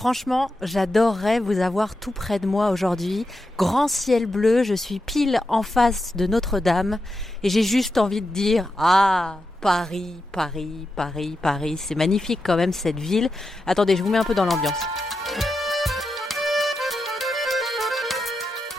Franchement, j'adorerais vous avoir tout près de moi aujourd'hui. Grand ciel bleu, je suis pile en face de Notre-Dame et j'ai juste envie de dire Ah, Paris, Paris, Paris, Paris. C'est magnifique quand même cette ville. Attendez, je vous mets un peu dans l'ambiance.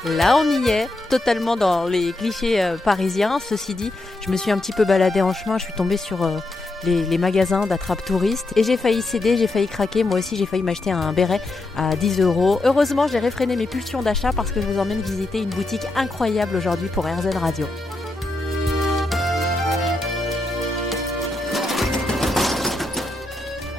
Là, on y est, totalement dans les clichés euh, parisiens. Ceci dit, je me suis un petit peu baladée en chemin, je suis tombée sur euh, les, magasins d'attrape touristes et j'ai failli céder, j'ai failli craquer. Moi aussi, j'ai failli m'acheter un béret à 10 euros. Heureusement, j'ai réfréné mes pulsions d'achat parce que je vous emmène visiter une boutique incroyable aujourd'hui pour RZ Radio.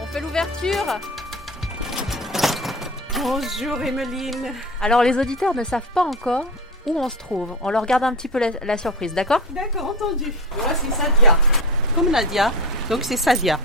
On fait l'ouverture Bonjour Emeline. Alors les auditeurs ne savent pas encore où on se trouve. On leur garde un petit peu la, surprise, d'accord? D'accord, entendu. Moi c'est Sadia. Comme Nadia, donc c'est Sadia.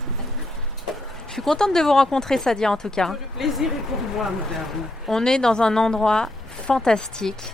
Je suis contente de vous rencontrer Sadia en tout cas. Le plaisir est pour moi, madame. On est dans un endroit fantastique.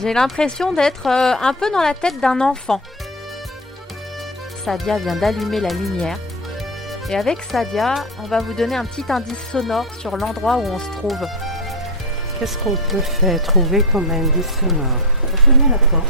J'ai l'impression d'être euh, un peu dans la tête d'un enfant. Sadia vient d'allumer la lumière et avec Sadia, on va vous donner un petit indice sonore sur l'endroit où on se trouve. Qu'est-ce qu'on peut faire trouver comme indice sonore? On va fermer la porte.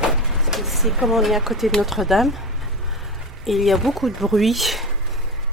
Parce que c'est comme on est à côté de Notre-Dame. Il y a beaucoup de bruit.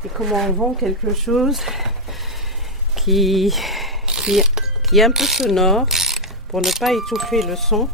Et comment on vend quelque chose qui, qui, qui est un peu sonore pour ne pas étouffer le son.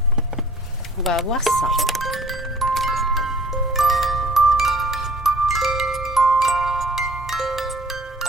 On va avoir ça.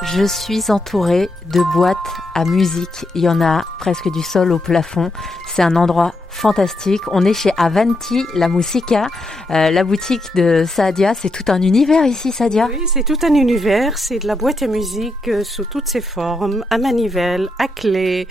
Je suis entourée de boîtes à musique. Il y en a presque du sol au plafond. C'est un endroit fantastique. On est chez Avanti, la Musica, euh, la boutique de Sadia. C'est tout un univers ici, Sadia. Oui, c'est tout un univers. C'est de la boîte à musique euh, sous toutes ses formes, à manivelle, à clé.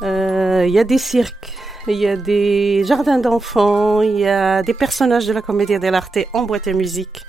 Euh, il y a des cirques. Il y a des jardins d'enfants, il y a des personnages de la comédie dell'arte en boîte à musique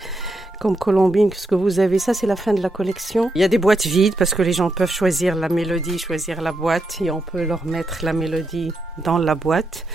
comme Colombine, ce que vous avez, ça c'est la fin de la collection. Il y a des boîtes vides parce que les gens peuvent choisir la mélodie, choisir la boîte et on peut leur mettre la mélodie dans la boîte.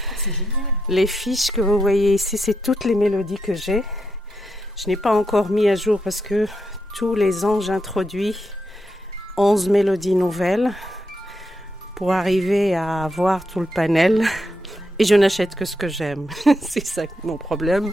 Les fiches que vous voyez ici, c'est toutes les mélodies que j'ai. Je n'ai pas encore mis à jour parce que tous les ans j'introduis 11 mélodies nouvelles pour arriver à avoir tout le panel. Et je n'achète que ce que j'aime. c'est ça mon problème.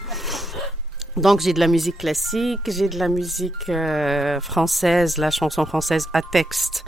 Donc j'ai de la musique classique, j'ai de la musique euh, française, la chanson française à texte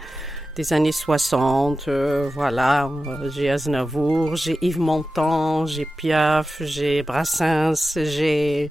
des années 60, euh, voilà, j'ai Aznavour, j'ai Yves Montand, j'ai Piaf, j'ai Brassens, j'ai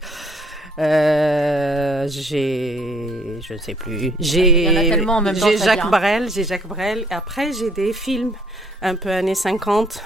euh, j'ai, je ne sais plus. J'ai, j'ai Jacques Brel, j'ai Jacques Brel. Après, j'ai des films un peu années 50.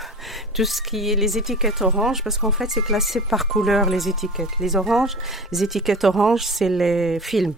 Tout ce qui est les étiquettes oranges, parce qu'en fait, c'est classé par couleur les étiquettes. Les oranges, les étiquettes oranges, c'est les films.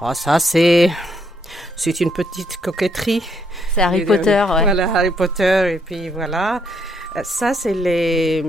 Oh, ça, c'est, c'est une petite coquetterie. C'est Harry Potter, ouais. Voilà, Harry Potter, et puis voilà. Euh, ça, c'est les,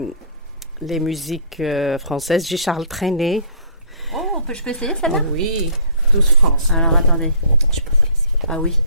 les musiques euh, françaises. J'ai Charles Trenet. Oh, je peux essayer celle-là? Oh Oui, 12 francs. Alors attendez. Je peux. Ah oui.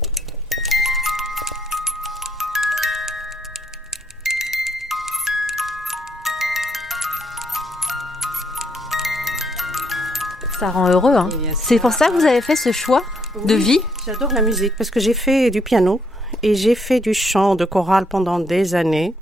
Ça rend heureux. Hein. C'est pour ça que vous avez fait ce choix de vie? J'adore la musique parce que j'ai fait du piano et j'ai fait du chant de chorale pendant des années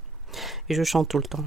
et je chante tout le temps.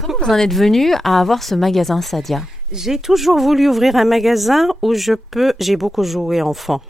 Comment vous en êtes venu à avoir ce magasin Sadia? J'ai toujours voulu ouvrir un magasin où je peux. J'ai beaucoup joué enfant,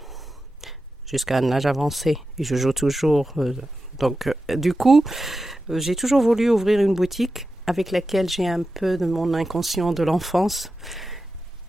jusqu'à un âge avancé, et je joue toujours. Euh, donc, euh, du coup, euh, j'ai toujours voulu ouvrir une boutique avec laquelle j'ai un peu de mon inconscient de l'enfance.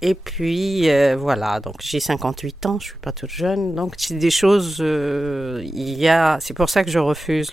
Et puis voilà, donc j'ai 58 ans, je suis pas toute jeune, donc c'est des choses. Il y a, c'est pour ça que je refuse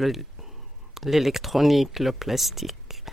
l'électronique, le plastique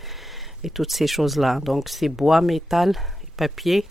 et toutes ces choses-là. Donc c'est bois, métal, papier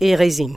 et résine.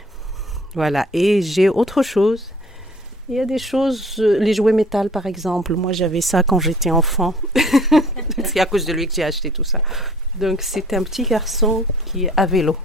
Voilà. Et j'ai autre chose. Il y a des choses, euh, les jouets métal par exemple. Moi j'avais ça quand j'étais enfant. c'est à cause de lui que j'ai acheté tout ça. Donc c'est un petit garçon qui est à vélo.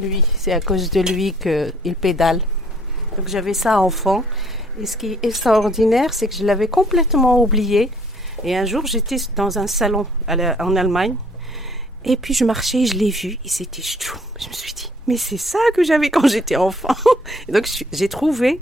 Lui, c'est à cause de lui qu'il pédale. Donc j'avais ça enfant. Et ce qui est extraordinaire, c'est que je l'avais complètement oublié. Et un jour, j'étais dans un salon en Allemagne Et puis je marchais, je l'ai vu, et c'était chou. Je me suis dit, mais c'est ça que j'avais quand j'étais enfant. Et donc j'ai trouvé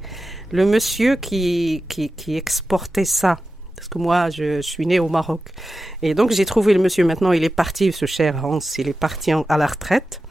le monsieur qui, qui, exportait ça. Parce que moi, je, suis née au Maroc. Et donc j'ai trouvé le monsieur, maintenant il est parti, ce cher Hans, il est parti à la retraite.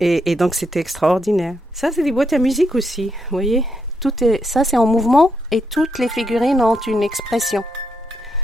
Et, et donc c'était extraordinaire. Ça, c'est des boîtes à musique aussi, vous voyez tout est, Ça, c'est en mouvement, et toutes les figurines ont une expression.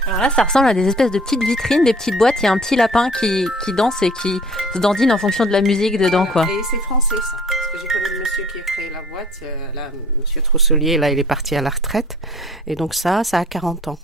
Alors là, ça ressemble à des espèces de petites vitrines, des petites boîtes. Il y a un petit lapin qui, qui danse et qui se dandine en fonction de la musique dedans, quoi. Et c'est français, ça. Parce que j'ai connu le monsieur qui a créé la boîte. Euh, là, monsieur Trousselier, là, il est parti à la retraite. Et donc ça, ça a 40 ans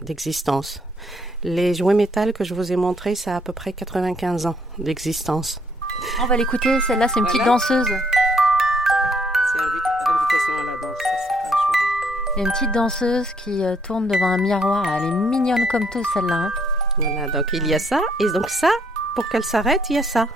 d'existence. Les jouets métal que je vous ai montrés, ça a à peu près 95 ans d'existence. On va l'écouter, celle-là, c'est une petite danseuse. Il y a une petite danseuse qui euh, tourne devant un miroir. Elle est mignonne comme tout, celle-là. Hein. Voilà, donc il y a ça. Et donc ça, pour qu'elle s'arrête, il y a ça.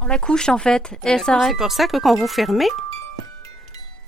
On la couche en fait, et elle s'arrête. C'est pour ça que quand vous fermez,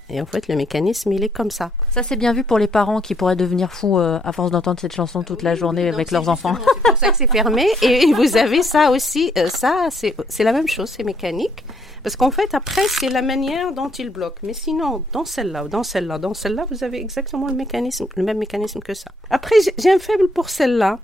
et en fait, le mécanisme, il est comme ça. Ça, c'est bien vu pour les parents qui pourraient devenir fous euh, à force d'entendre cette chanson toute la journée avec leurs enfants. C'est pour ça que c'est fermé. Et vous avez ça aussi. Euh, ça, c'est la même chose, c'est mécanique. Parce qu'en fait, après, c'est la manière dont il bloque. Mais sinon, dans celle-là, dans celle-là, dans celle-là, vous avez exactement le mécanisme, le même mécanisme que ça. Après, j'ai un faible pour celle-là.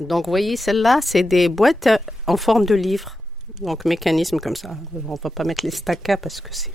Donc, vous voyez, celle-là, c'est des boîtes en forme de livre. Donc, mécanisme comme ça. On ne va pas mettre les stacas parce que c'est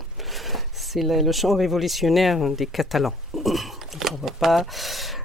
c'est le, chant révolutionnaire des Catalans. On va pas.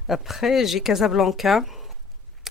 Après, j'ai Casablanca,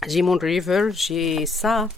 j'ai Mont River, j'ai ça.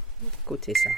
Écoutez ça.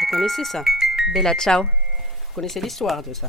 Vous connaissez ça? Bella Ciao. Vous connaissez l'histoire de ça?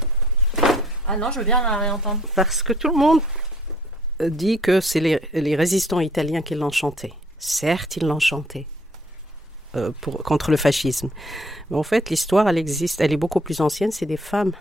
Ah non, je veux bien la réentendre. Parce que tout le monde dit que c'est les, les résistants italiens qui l'ont chanté. Certes, ils l'ont chanté euh, contre le fascisme. Mais en fait, l'histoire, elle existe, elle est beaucoup plus ancienne. C'est des femmes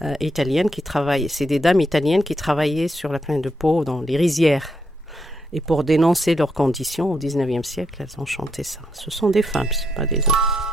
euh, italiennes qui travaillent, c'est des dames italiennes qui travaillaient sur la plaine de Pau, dans les rizières. Et pour dénoncer leurs conditions au 19e siècle, elles ont chanté ça. Ce sont des femmes, ce pas des hommes.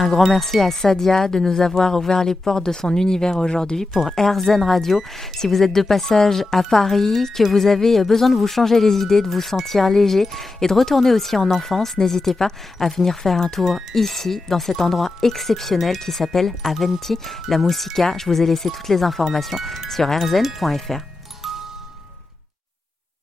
Un grand merci à Sadia de nous avoir ouvert les portes de son univers aujourd'hui pour RZN Radio. Si vous êtes de passage à Paris, que vous avez besoin de vous changer les idées, de vous sentir léger et de retourner aussi en enfance, n'hésitez pas à venir faire un tour ici, dans cet endroit exceptionnel qui s'appelle Aventi, la Musica. Je vous ai laissé toutes les informations sur rzn.fr.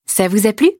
Ça vous a plu?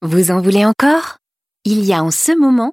Vous en voulez encore? Il y a en ce moment